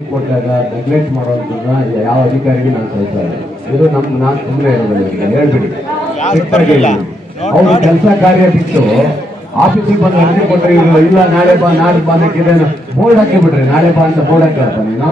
ಕೊಟ್ಟಾಗ ನೆಗ್ಲೆಕ್ಟ್ ಮಾಡುವಂಥದ್ದನ್ನ ಯಾವ ಅಧಿಕಾರಿಗೂ ನಾನು ಸಹಿಸ್ತಾ ಇಲ್ಲ. ಇದು ನಮ್ ನಾನು ಸುಮ್ಮನೆ ಇರೋದಿಲ್ಲ ಈಗ ಹೇಳ್ಬಿಡಿ. ಅವ್ರು ಕೆಲಸ ಕಾರ್ಯ ಬಿಟ್ಟು ಆಫೀಸಿಗೆ ಬಂದು ಅರ್ಜಿ ಕೊಟ್ಟರೆ ಇಲ್ಲ ಇಲ್ಲ ನಾಳೆ ಬಾ ನಾಳೆ ಬಾ ಅನ್ನಕ್ಕಿದೆ ಬೋರ್ಡ್ ಹಾಕಿ ಬಿಡ್ರಿ ನಾಳೆ ಬಾ ಅಂತ ಬೋರ್ಡ್ ಹಾಕ ನೀನು?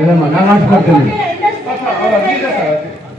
ಇಲ್ಲಮ್ಮ ನಾನು ಮಾಡಿಸ್ಕೊಡ್ತೀನಿ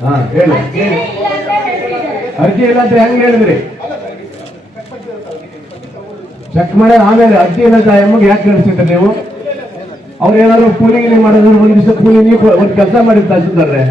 ಹಾ ಹೇಳಿ. ಇಲ್ಲ ಅಂತ ಹೇಳ್ತಿದ್ದಾರೆ. ಅರ್ಜಿ ಇಲ್ಲ ಅಂತ ಹೆಂಗ್ ಹೇಳಿದ್ರಿ? ಚೆಕ್ ಮಾಡಿ ಆಮೇಲೆ ಅಜ್ಜಿ ಎಮ್ಮಗೆ ಯಾಕೆ ಕಳಿಸಿದ್ರಿ ನೀವು? ಅವ್ರು ಏನಾದ್ರು ಕೂಲಿ ಗೀಲಿ ಮಾಡಿದ್ರು ಒಂದ್ ದಿವಸ ಕೂಲಿ ನೀವು ಒಂದು ಕೆಲಸ ಮಾಡಿ ತಹಸೀಲ್ದಾರ್ರೆ.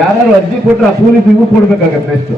ಯಾರು ಅಜ್ಜಿ ಕೊಟ್ರೆ ಆ ಕೂಲಿ ನೀವು ಕೊಡ್ಬೇಕಾಗತ್ತೆ ಎಷ್ಟು?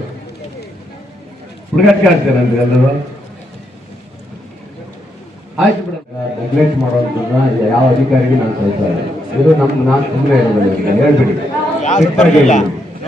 ಹುಡುಗಾಟಿಕೆ ಆಡ್ತೀರಲ್ರಿ ಎಲ್ಲರೂ? ಆಯ್ತು ಬಿಡ. ನೆಗ್ಲೆಕ್ಟ್ ಮಾಡುವಂಥದ್ದನ್ನ ಯಾವ ಅಧಿಕಾರಿಗೂ ನಾನು ಇಲ್ಲ ಇದು ನಮ್ ನಾನು ಸುಮ್ಮನೆ ಸಿಟ್ಟಾಗಿ ಹೇಳ್ಬಿಡಿ.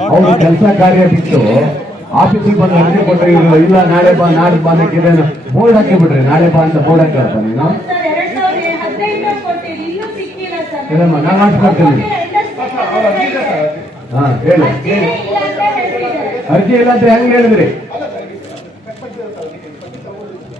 ಅವ್ರು ಕೆಲಸ ಕಾರ್ಯ ಬಿಟ್ಟು ಆಫೀಸಿಗೆ ಬಂದು ಅರ್ಜಿ ಕೊಟ್ಟರೆ ಇವರು ಇಲ್ಲ ನಾಳೆ ಬಾ ನಾಳೆ ಬಾ ಅನ್ನಕ್ಕಿದೆ ಬೋರ್ಡ್ ಹಾಕಿ ಬಿಡ್ರಿ ನಾಳೆ ಬಾ ಅಂತ ಬೋರ್ಡ್ ಹಾಕಪ್ಪ ನೀನು? ಇಲ್ಲಮ್ಮ ನಾನು ಮಾಡಿಸ್ಕೊಡ್ತೀನಿ ಹಾ ಹೇಳಿ. ಅರ್ಜಿ ಇಲ್ಲ ಅಂತ ಹೆಂಗ್ ಹೇಳಿದ್ರಿ?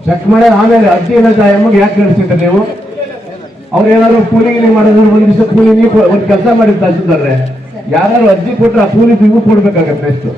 ಚೆಕ್ ಮಾಡಿ ಆಮೇಲೆ ಅರ್ಜಿ ಇಲ್ಲ ಅಂತ ಎಮ್ಮಗೆ ಯಾಕೆ ಕೇಳಿಸ್ತಿದ್ರೆ ನೀವು? ಅವ್ರು ಏನಾದ್ರು ಕೂಲಿ ಗೀಲಿ ಮಾಡಿದ್ರು ಒಂದ್ ದಿವಸ ಕೂಲಿ ನೀವು ಒಂದು ಕೆಲಸ ಮಾಡಿ ತಹಸೀಲ್ದಾರ್ರೆ. ಯಾರು ಅರ್ಜಿ ಕೊಟ್ರೆ ಆ ಕೂಲಿ ನೀವು ಕೊಡ್ಬೇಕಾಗತ್ತೆ ಎಷ್ಟು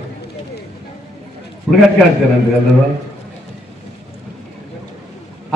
ಹುಡುಗಾಟಿಕೆ ಆಡ್ತೀರಲ್ರಿ ಎಲ್ಲರೂ?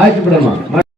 ಆಯ್ತು ಬಿಡಮ್ಮ.